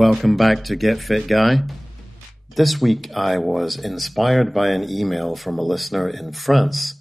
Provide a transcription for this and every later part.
Welcome back to Get Fit Guy. This week I was inspired by an email from a listener in France.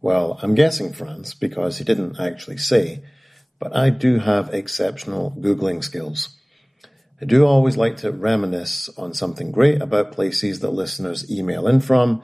Well, I'm guessing France because he didn't actually say, but I do have exceptional Googling skills. I do always like to reminisce on something great about places that listeners email in from.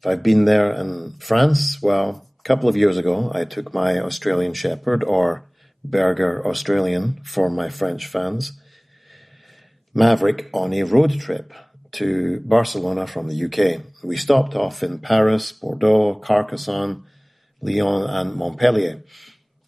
If I've been there in France, well, a couple of years ago, I took my Australian Shepherd or Berger Australien for my French fans, Maverick on a road trip to Barcelona from the UK. We stopped off in Paris, Bordeaux, Carcassonne, Lyon, and Montpellier.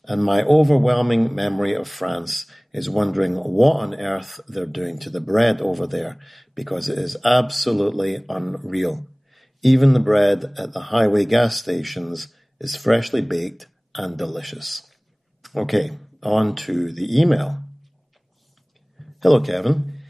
And my overwhelming memory of France is wondering what on earth they're doing to the bread over there because it is absolutely unreal. Even the bread at the highway gas stations is freshly baked and delicious. Okay, on to the email. Hello, Kevin.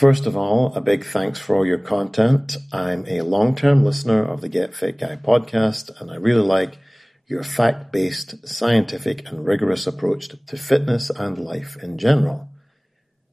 First of all, a big thanks for all your content. I'm a long term listener of the Get Fit Guy podcast, and I really like your fact based, scientific, and rigorous approach to fitness and life in general.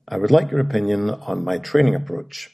I would like your opinion on my training approach.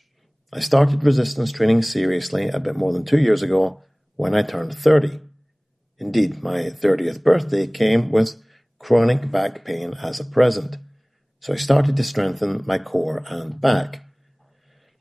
I started resistance training seriously a bit more than two years ago when I turned 30. Indeed, my 30th birthday came with chronic back pain as a present, so I started to strengthen my core and back.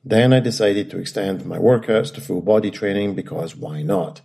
Then I decided to extend my workouts to full body training because why not?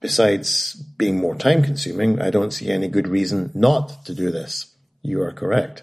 Besides being more time consuming, I don't see any good reason not to do this. You are correct.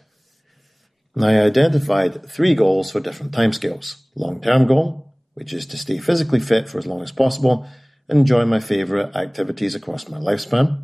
I identified three goals for different timescales. Long term goal, which is to stay physically fit for as long as possible and enjoy my favorite activities across my lifespan.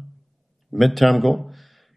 Mid term goal,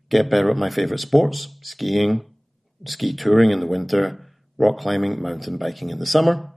get better at my favorite sports, skiing, ski touring in the winter, rock climbing, mountain biking in the summer.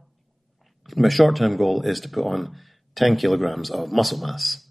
My short term goal is to put on 10 kilograms of muscle mass.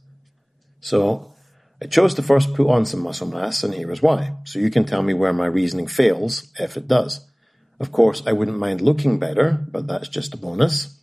So I chose to first put on some muscle mass, and here is why. So you can tell me where my reasoning fails, if it does. Of course, I wouldn't mind looking better, but that's just a bonus.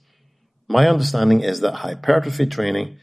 My understanding is that hypertrophy training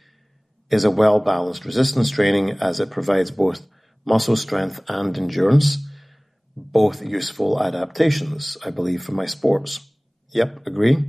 is a well balanced resistance training as it provides both muscle strength and endurance, both useful adaptations, I believe, for my sports. Yep, agree.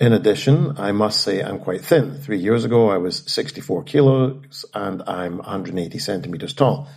In addition, I must say I'm quite thin. Three years ago, I was 64 kilos and I'm 180 centimeters tall.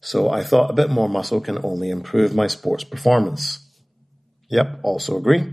So I thought a bit more muscle can only improve my sports performance. Yep, also agree.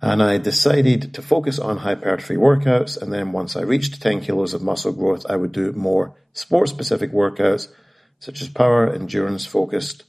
And I decided to focus on hypertrophy workouts. And then once I reached 10 kilos of muscle growth, I would do more sport specific workouts, such as power, endurance focused,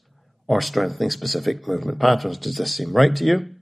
or strengthening specific movement patterns. Does this seem right to you?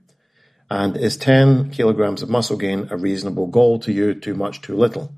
And is 10 kilograms of muscle gain a reasonable goal to you? Too much, too little?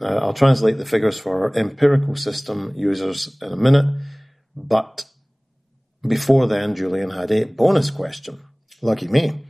Now, I'll translate the figures for our empirical system users in a minute, but before then, Julian had a bonus question. Lucky me.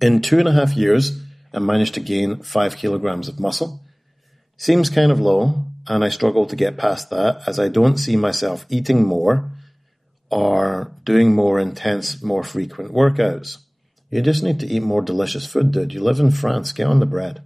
In two and a half years, I managed to gain five kilograms of muscle. Seems kind of low, and I struggle to get past that as I don't see myself eating more or doing more intense, more frequent workouts. You just need to eat more delicious food, dude. You live in France, get on the bread.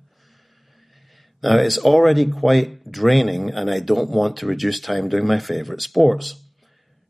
Now, it's already quite draining, and I don't want to reduce time doing my favorite sports.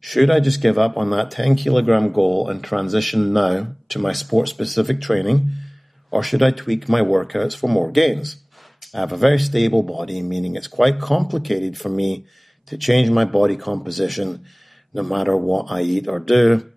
Should I just give up on that 10 kilogram goal and transition now to my sport specific training, or should I tweak my workouts for more gains? I have a very stable body, meaning it's quite complicated for me to change my body composition no matter what I eat or do.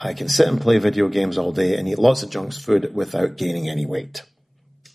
I can sit and play video games all day and eat lots of junk food without gaining any weight.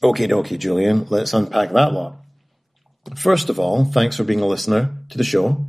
Okie dokie, Julian, let's unpack that lot. First of all, thanks for being a listener to the show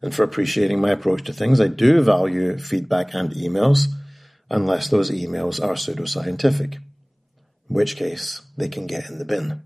and for appreciating my approach to things. I do value feedback and emails, unless those emails are pseudoscientific, which case they can get in the bin.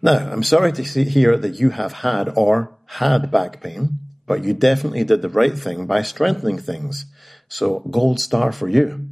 Now, I'm sorry to see, hear that you have had or had back pain but you definitely did the right thing by strengthening things. So gold star for you.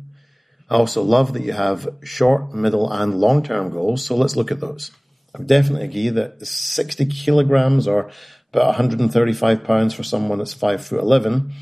I also love that you have short, middle, and long term goals. So let's look at those. I definitely agree that 60 kilograms or about 135 pounds for someone that's 5 foot 11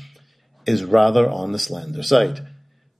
is rather on the slender side.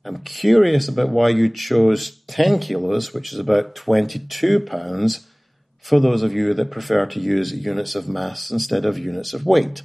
I'm curious about why you chose 10 kilos, which is about 22 pounds, for those of you that prefer to use units of mass instead of units of weight.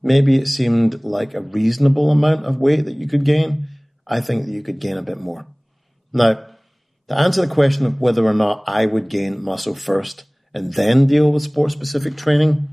maybe it seemed like a reasonable amount of weight that you could gain. I think that you could gain a bit more. Now, to answer the question of whether or not I would gain muscle first and then deal with sport specific training,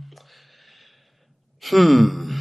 hmm,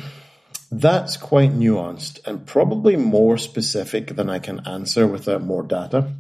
that's quite nuanced and probably more specific than I can answer without uh, more data.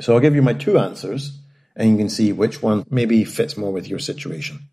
So I'll give you my two answers and you can see which one maybe fits more with your situation.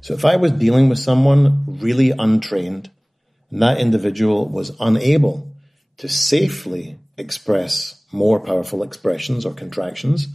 So if I was dealing with someone really untrained and that individual was unable to safely express more powerful expressions or contractions,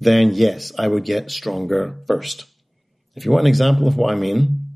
then yes, I would get stronger first. If you want an example of what I mean,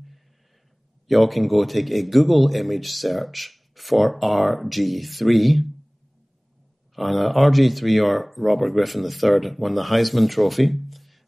y'all can go take a Google image search for RG3. And uh, RG3 or Robert Griffin III won the Heisman Trophy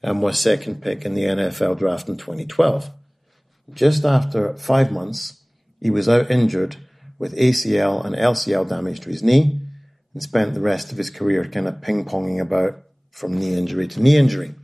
and was second pick in the NFL draft in 2012. Just after five months, he was out injured with ACL and LCL damage to his knee and spent the rest of his career kind of ping ponging about from knee injury to knee injury.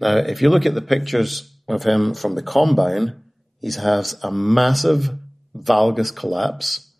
Now, if you look at the pictures of him from the combine, he has a massive valgus collapse,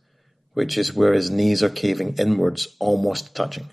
which is where his knees are caving inwards, almost touching.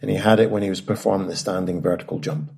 And he had it when he was performing the standing vertical jump.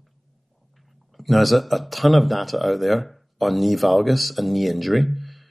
Now, there's a, a ton of data out there on knee valgus and knee injury,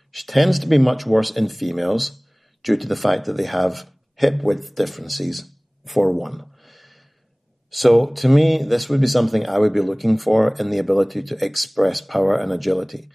which tends to be much worse in females due to the fact that they have hip width differences, for one. So, to me, this would be something I would be looking for in the ability to express power and agility.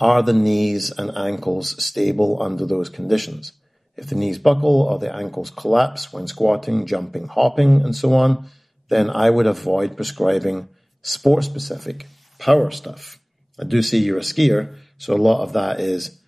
Are the knees and ankles stable under those conditions? If the knees buckle or the ankles collapse when squatting, jumping, hopping, and so on, then I would avoid prescribing sport specific power stuff. I do see you're a skier, so a lot of that is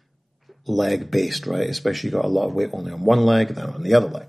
leg based, right? Especially you got a lot of weight only on one leg, then on the other leg.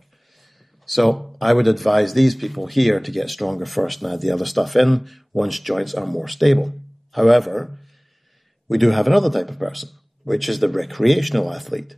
So I would advise these people here to get stronger first and add the other stuff in once joints are more stable. However, we do have another type of person, which is the recreational athlete.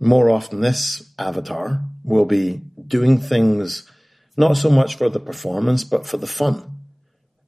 More often, this avatar will be doing things not so much for the performance, but for the fun.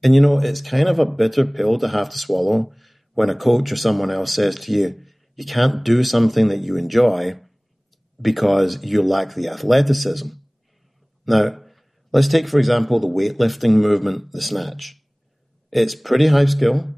And you know, it's kind of a bitter pill to have to swallow when a coach or someone else says to you, you can't do something that you enjoy because you lack the athleticism. Now, let's take, for example, the weightlifting movement, the snatch. It's pretty high skill,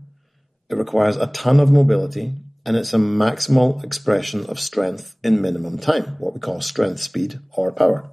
it requires a ton of mobility, and it's a maximal expression of strength in minimum time, what we call strength speed or power.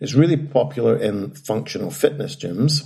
It's really popular in functional fitness gyms.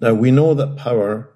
Now, we know that power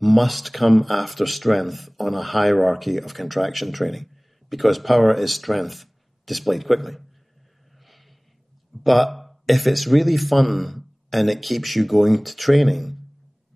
must come after strength on a hierarchy of contraction training because power is strength displayed quickly. But if it's really fun and it keeps you going to training,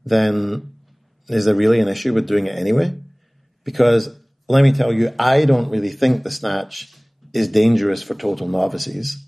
then is there really an issue with doing it anyway? Because let me tell you, I don't really think the snatch is dangerous for total novices,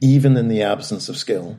even in the absence of skill,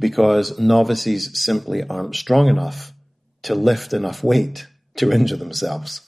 because novices simply aren't strong enough to lift enough weight to injure themselves.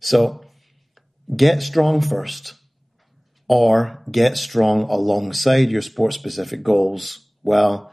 So get strong first or get strong alongside your sport specific goals. Well,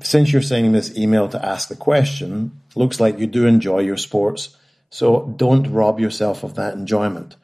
since you're sending this email to ask the question, looks like you do enjoy your sports. So don't rob yourself of that enjoyment.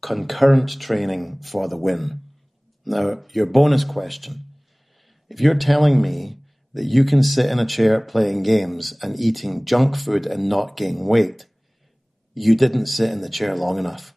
Concurrent training for the win. Now, your bonus question. If you're telling me that you can sit in a chair playing games and eating junk food and not gain weight, you didn't sit in the chair long enough.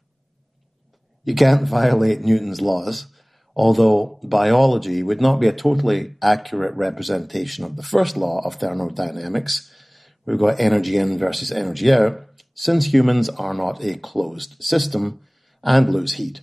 You can't violate Newton's laws, although biology would not be a totally accurate representation of the first law of thermodynamics. We've got energy in versus energy out, since humans are not a closed system and lose heat.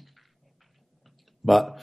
But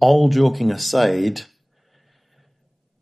all joking aside,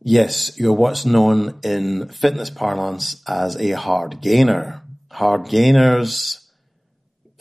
Yes, you're what's known in fitness parlance as a hard gainer. Hard gainers,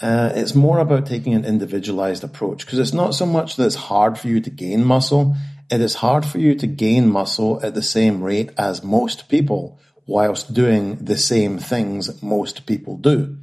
uh, it's more about taking an individualized approach because it's not so much that it's hard for you to gain muscle, it is hard for you to gain muscle at the same rate as most people whilst doing the same things most people do.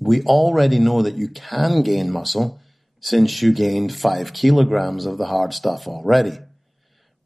We already know that you can gain muscle since you gained five kilograms of the hard stuff already.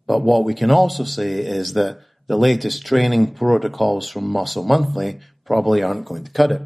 But what we can also say is that the latest training protocols from Muscle Monthly probably aren't going to cut it.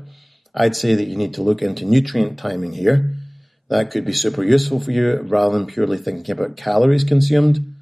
I'd say that you need to look into nutrient timing here. That could be super useful for you rather than purely thinking about calories consumed.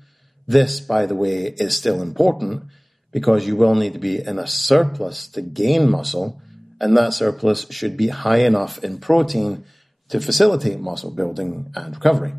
This, by the way, is still important because you will need to be in a surplus to gain muscle, and that surplus should be high enough in protein to facilitate muscle building and recovery.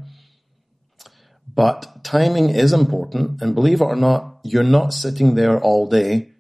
But timing is important, and believe it or not, you're not sitting there all day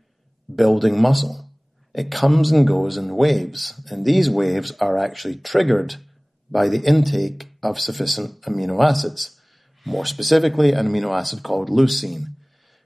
building muscle. It comes and goes in waves, and these waves are actually triggered by the intake of sufficient amino acids. More specifically, an amino acid called leucine.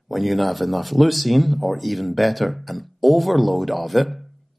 When you have enough leucine, or even better, an overload of it,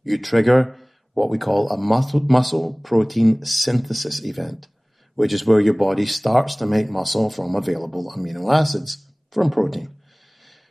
you trigger what we call a muscle, protein synthesis event, which is where your body starts to make muscle from available amino acids from protein.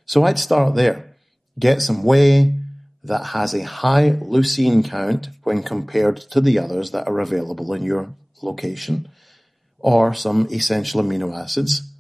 So I'd start there. Get some whey that has a high leucine count when compared to the others that are available in your location, or some essential amino acids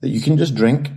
that you can just drink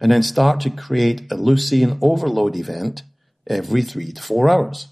and then start to create a leucine overload event every three to four hours.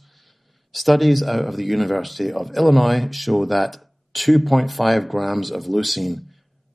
Studies out of the University of Illinois show that 2.5 grams of leucine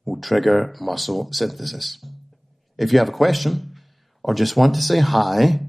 will trigger muscle synthesis. If you have a question or just want to say hi,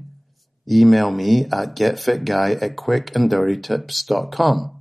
email me at getfitguy at quickanddirtytips.com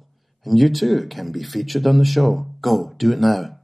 and you too can be featured on the show. Go, do it now.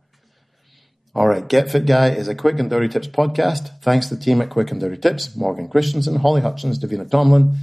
All right, Get Fit Guy is a Quick and Dirty Tips podcast. Thanks to the team at Quick and Dirty Tips, Morgan Christensen, Holly Hutchins, Davina Tomlin.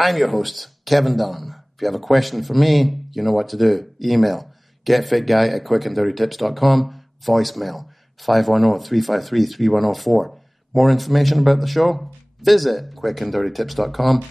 I'm your host, Kevin Don. If you have a question for me, you know what to do. Email getfitguy at quickanddirtytips.com, voicemail 510-353-3104. More information about the show? Visit quickanddirtytips.com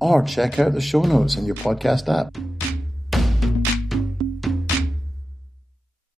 or check out the show notes in your podcast app.